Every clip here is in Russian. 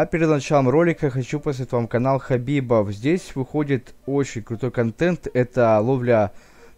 А перед началом ролика хочу посоветовать вам канал Хабибов. Здесь выходит очень крутой контент. Это ловля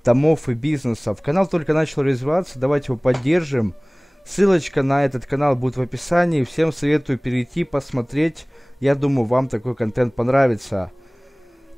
домов и бизнесов. Канал только начал развиваться, давайте его поддержим. Ссылочка на этот канал будет в описании. Всем советую перейти, посмотреть. Я думаю, вам такой контент понравится.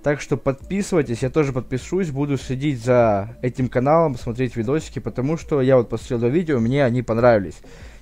Так что подписывайтесь, я тоже подпишусь, буду следить за этим каналом, смотреть видосики, потому что я вот посмотрел два видео, мне они понравились.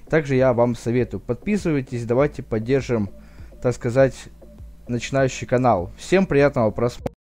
Также я вам советую, подписывайтесь, давайте поддержим, так сказать, начинающий канал. Всем приятного просмотра.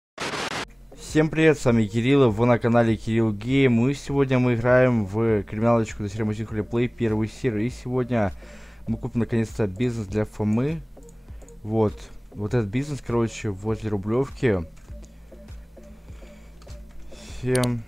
Всем привет, с вами Кирилл, вы на канале Кирилл Гейм, и сегодня мы играем в криминалочку до серии Play первую серию, и сегодня мы купим наконец-то бизнес для Фомы, вот, вот этот бизнес, короче, возле Рублевки. Всем...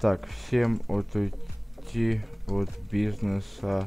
Так, всем отойти от бизнеса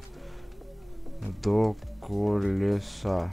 до колеса.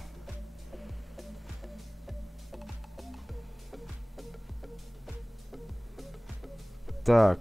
Так,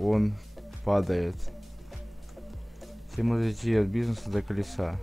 он падает. Всем отойти от бизнеса до колеса.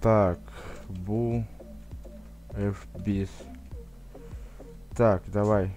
Так, бу, фбис. Так, давай.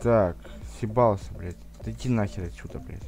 Так, съебался, блядь. Иди нахер отсюда, блядь.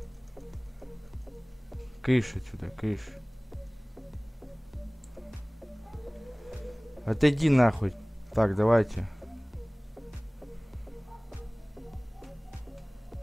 Кыш отсюда, кыш. Отойди нахуй. Так, давайте.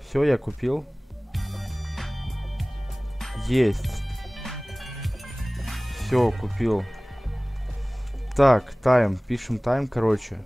Все, я купил. Есть. Все, купил. Так, тайм. Пишем тайм, короче.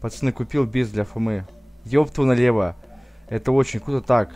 Пацаны, купил биз для Фомы. Ёпту налево. Это очень круто. Так,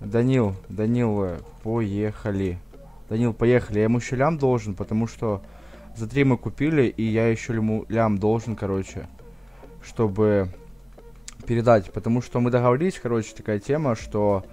Данил, Данил, э, поехали. Данил, поехали. Я ему еще лям должен, потому что за три мы купили, и я еще ему лям должен, короче, чтобы передать. Потому что мы договорились, короче, такая тема, что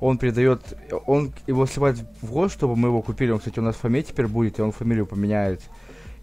он передает, он его сливает в год, чтобы мы его купили. Он, кстати, у нас в фаме теперь будет, и он фамилию поменяет.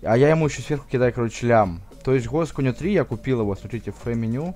А я ему еще сверху кидаю, короче, лям. То есть год у него 3, я купил его, смотрите, фэ-меню.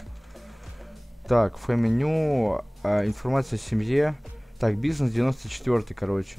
Так, фэ-меню, а, информация о семье. Так, бизнес 94, короче.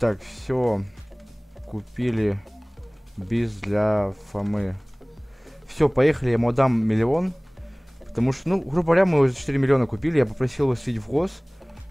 Так, все. Купили биз для Фомы. Все, поехали, я ему дам миллион. Потому что, ну, грубо говоря, мы уже 4 миллиона купили. Я попросил его слить в ГОС,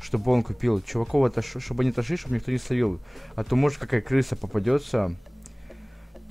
чтобы он купил. Чуваков это, чтобы они отошли, чтобы никто не словил. А то, может, какая крыса попадется.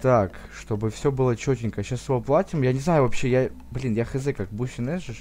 Так, чтобы все было четенько. Сейчас его платим. Я не знаю вообще, я... Блин, я хз, как Бусин же.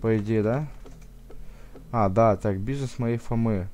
По идее, да? А, да, так, бизнес моей Фомы.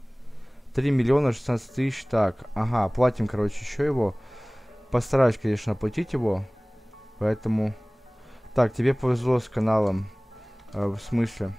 3 миллиона 16 тысяч. Так, ага, платим, короче, еще его. Постараюсь, конечно, оплатить его. Поэтому... Так, тебе повезло с каналом. Э, в смысле?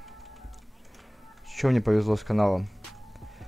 Что мне повезло с каналом?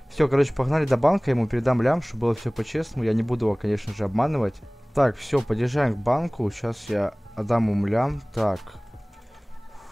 Все, короче, погнали до банка, ему передам лям, чтобы было все по-честному. Я не буду его, конечно же, обманывать. Так, все, подъезжаем к банку. Сейчас я отдам ему лям. Так.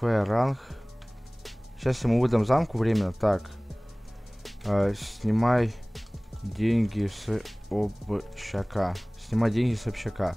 Ф. Сейчас ему выдам замку временно. Так. Э, снимай деньги с общака. Снимай деньги с общака.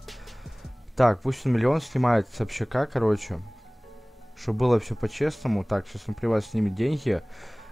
Так, пусть он миллион снимает с общака, короче. Чтобы было все по-честному. Так, сейчас он при вас снимет деньги.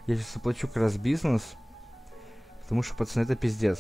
Я сейчас заплачу как раз бизнес. Потому что, пацаны, это пиздец.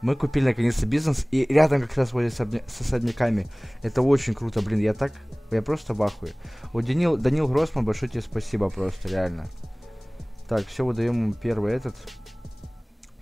Мы купили наконец-то бизнес. И рядом как раз вот с, с особняками. Это очень круто, блин. Я так... Я просто в ахуе. Вот Данил, Данил Гроссман, большое тебе спасибо просто, реально. Так, все, выдаем первый этот.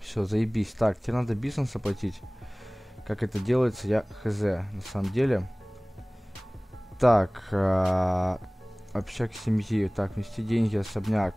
Все, заебись. Так, тебе надо бизнес оплатить. Как это делается, я хз, на самом деле. Так, э, общак семьи. Так, нести деньги, особняк.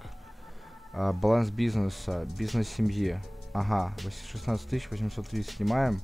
Э, баланс бизнеса, бизнес семьи. Ага, 16 830 снимаем.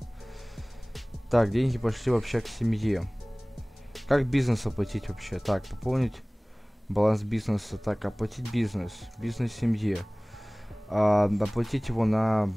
Так, деньги пошли в общак семьи. Как бизнес оплатить вообще? Так, пополнить баланс бизнеса. Так, оплатить бизнес. Бизнес семьи. А, оплатить его на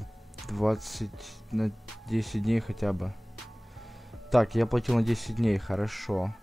20, на 10 дней хотя бы. Так, я платил на 10 дней, хорошо.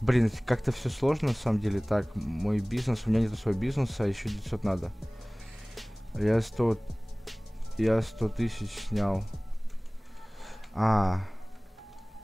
Блин, как-то все сложно на самом деле. Так, мой бизнес, у меня нет своего бизнеса, а еще 900 надо. Я 100... Я 100 тысяч снял. А.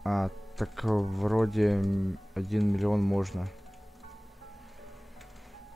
А, так вроде 1 миллион можно.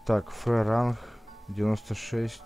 Так, Ф ранг 96.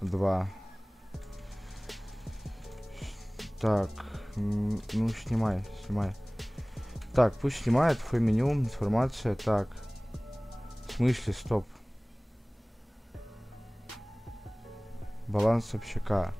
2. Так, ну снимай, снимай. Так, пусть снимает, Ф меню, информация, так. В смысле, стоп. Баланс общака.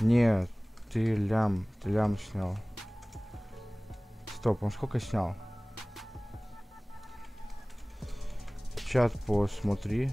Нет, ты лям, ты лям снял. Стоп, он сколько снял? Чат посмотри.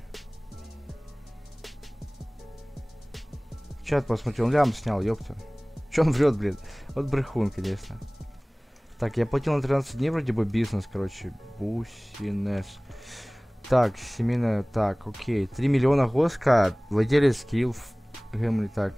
Чат посмотри, он лям снял, ёпта. Че он врет, блин? Вот брехун, конечно. Так, я платил на 13 дней вроде бы бизнес, короче. Бусинес. Так, семейная, так, окей. 3 миллиона госка, владелец Кирилл Гэмли, так.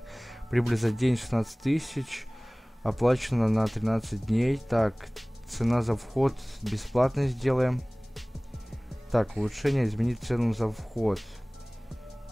Прибыль за день 16 тысяч, оплачено на 13 дней. Так, цена за вход бесплатно сделаем. Так, улучшение, изменить цену за вход.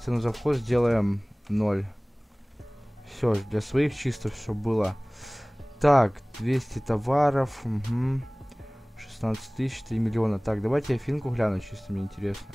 Цену за вход сделаем 0. Все, для своих чисто все было. Так, 200 товаров. Угу. 16 тысяч, 3 миллиона. Так, давайте я финку гляну, чисто мне интересно.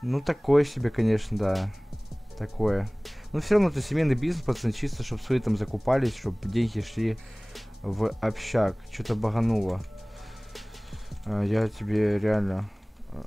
Ну, такое себе, конечно, да. Такое. Но все равно это семейный бизнес, пацаны, чисто, чтобы свои там закупались, чтобы деньги шли в общак. Что-то багануло. А, я тебе реально...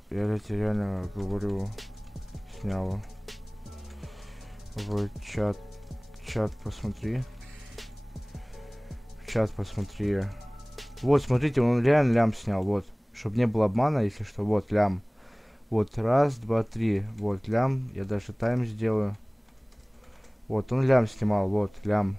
Я тебе реально говорю... Снял. В чат... Чат посмотри. В чат посмотри. Вот, смотрите, он реально лям снял, вот. Чтобы не было обмана, если что, вот, лям. Вот, раз, два, три. Вот, лям. Я даже тайм сделаю. Вот, он лям снимал, вот, лям.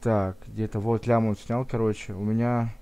Так, где-то вот лям он снял, короче. У меня...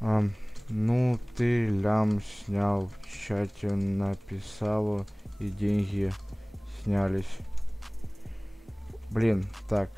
А, ну, ты лям снял, в чате написал, и деньги снялись. Блин, так.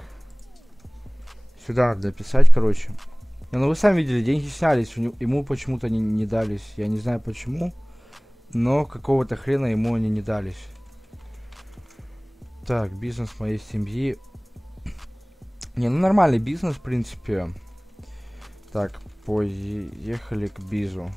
Сюда надо написать, короче. Не, ну вы сами видели, деньги снялись, ему почему-то не, не дались. Я не знаю почему, но какого-то хрена ему они не дались. Так, бизнес моей семьи. Не, ну нормальный бизнес, в принципе. Так, поехали к Бизу.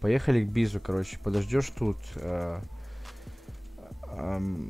Поехали к Бизу, короче. Подождешь тут э, э,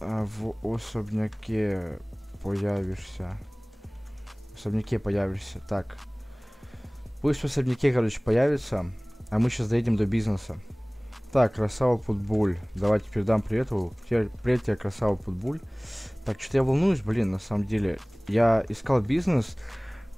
э, в особняке появишься особняке появишься. Так. Пусть в особняке, короче, появится. А мы сейчас доедем до бизнеса. Так, красава Путбуль. Давайте передам привет. Привет тебе, красава Путбуль. Так, что-то я волнуюсь, блин, на самом деле. Я искал бизнес.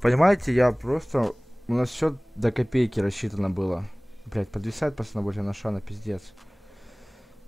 Понимаете, я просто... У нас все до копейки рассчитано было. Блять, подвисает пацана больше на шана, пиздец.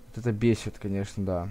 Вот это бесит, конечно, да.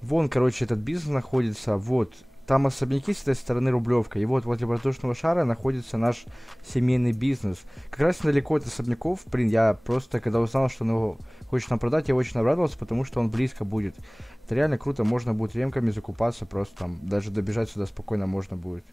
Вон, короче, этот бизнес находится. Вот, там особняки с этой стороны Рублевка. И вот возле воздушного шара находится наш семейный бизнес. Как раз недалеко от особняков, блин, я просто, когда узнал, что он его хочет нам продать, я очень обрадовался, потому что он близко будет. Это реально круто, можно будет ремками закупаться, просто там, даже добежать сюда спокойно можно будет.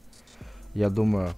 Я думаю.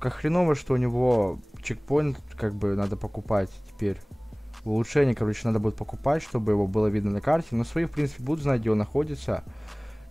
Как хреново, что у него чекпоинт, как бы, надо покупать теперь. Улучшение, короче, надо будет покупать, чтобы его было видно на карте. Но свои, в принципе, будут знать, где он находится.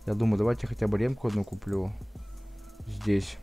Я думаю, давайте хотя бы ремку одну куплю. Здесь.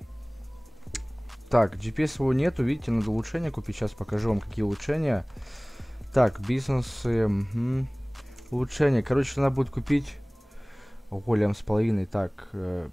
Так, GPS его нету, видите, надо улучшения купить. Сейчас покажу вам, какие улучшения. Так, бизнесы. Угу. Улучшения. Короче, надо будет купить... Ого, лям с половиной. Так, э,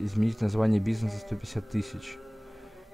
изменить название бизнеса 150 тысяч.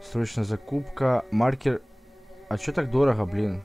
Срочная закупка. Маркер... А что так дорого, блин?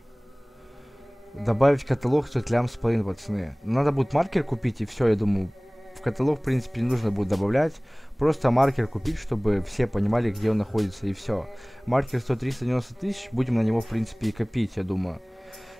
Добавить каталог стоит лям с половиной, пацаны. Надо будет маркер купить, и все, я думаю, в каталог, в принципе, не нужно будет добавлять. Просто маркер купить, чтобы все понимали, где он находится, и все. Маркер стоит 390 тысяч, будем на него, в принципе, и копить, я думаю.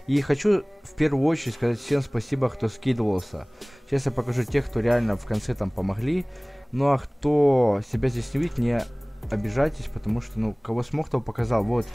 И хочу в первую очередь сказать всем спасибо, кто скидывался. Сейчас я покажу тех, кто реально в конце там помогли. Ну а кто себя здесь не видит, не обижайтесь, потому что, ну, кого смог, того показал. Вот,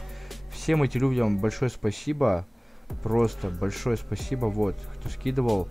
всем этим людям большое спасибо. Просто большое спасибо, вот, кто скидывал.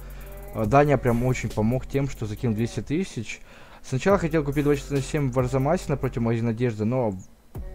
Э, Даня прям очень помог тем, что закинул 200 тысяч. Сначала хотел купить 247 в Арзамасе напротив магазина одежды, но,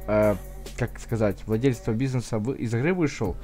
э, как сказать, владельство бизнеса из игры вышел.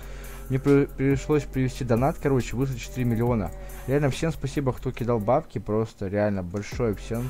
Мне при, пришлось привести донат, короче, выслать 4 миллиона. Реально всем спасибо, кто кидал бабки, просто реально большое всем.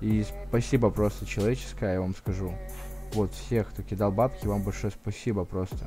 И спасибо просто человеческое, я вам скажу. Вот, всех, кто кидал бабки, вам большое спасибо просто.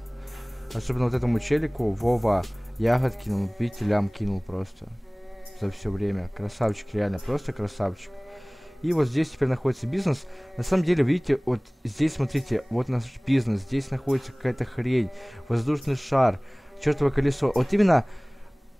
Особенно вот этому челику, Вова, ягод кинул, видите, лям кинул просто. За все время. Красавчик, реально, просто красавчик. И вот здесь теперь находится бизнес. На самом деле, видите, вот здесь, смотрите, вот наш бизнес. Здесь находится какая-то хрень. Воздушный шар. Чертово колесо. Вот именно,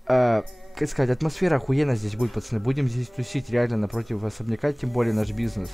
э, как сказать, атмосфера охуенно здесь будет, пацаны. Будем здесь тусить реально напротив особняка, тем более наш бизнес.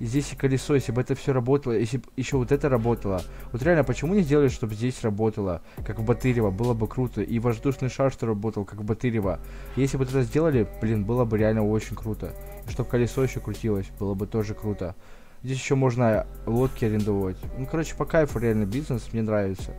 И здесь и колесо, если бы это все работало, если бы еще вот это работало. Вот реально, почему не сделали, чтобы здесь работало, как в Батырево, было бы круто. И воздушный шар, что работал, как в Батырево. Если бы это сделали, блин, было бы реально очень круто. Чтобы колесо еще крутилось, было бы тоже круто. Здесь еще можно лодки арендовать. Ну, короче, по кайфу реально бизнес, мне нравится.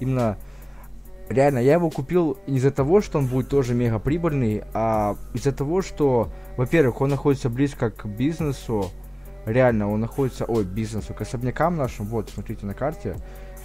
Именно реально, я его купил не из-за того, что он будет тоже мега прибыльный, а из-за того, что, во-первых, он находится близко к бизнесу, реально он находится, ой, бизнесу, к особнякам нашим, вот, смотрите на карте,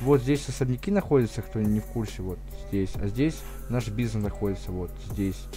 вот здесь особняки находятся, кто не в курсе, вот здесь, а здесь наш бизнес находится, вот здесь,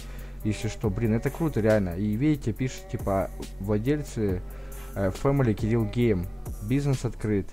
если что, блин, это круто, реально, и видите, пишет, типа, владельцы э, Family Кирилл Game, бизнес открыт,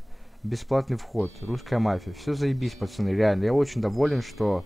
бесплатный вход, русская мафия, все заебись, пацаны, реально, я очень доволен, что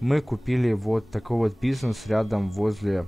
мы купили вот такой вот бизнес рядом возле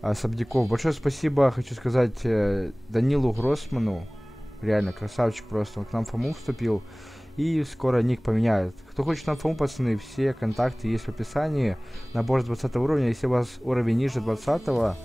особняков. Большое спасибо, хочу сказать, э, Данилу Гроссману. Реально, красавчик просто. Он к нам в ФАМУ вступил. И скоро ник поменяет. Кто хочет на ФАМУ, пацаны, все контакты есть в описании. Набор с 20 уровня. Если у вас уровень ниже 20, то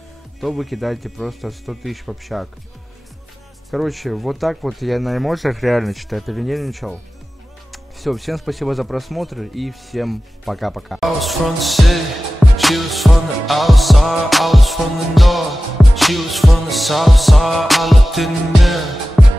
вы кидаете просто 100 тысяч в общак. Короче, вот так вот я на эмоциях реально читаю, перенервничал. Все, всем спасибо за просмотр и всем пока-пока.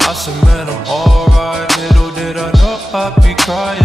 I said, man, I'm alright Little did I know I'd be crying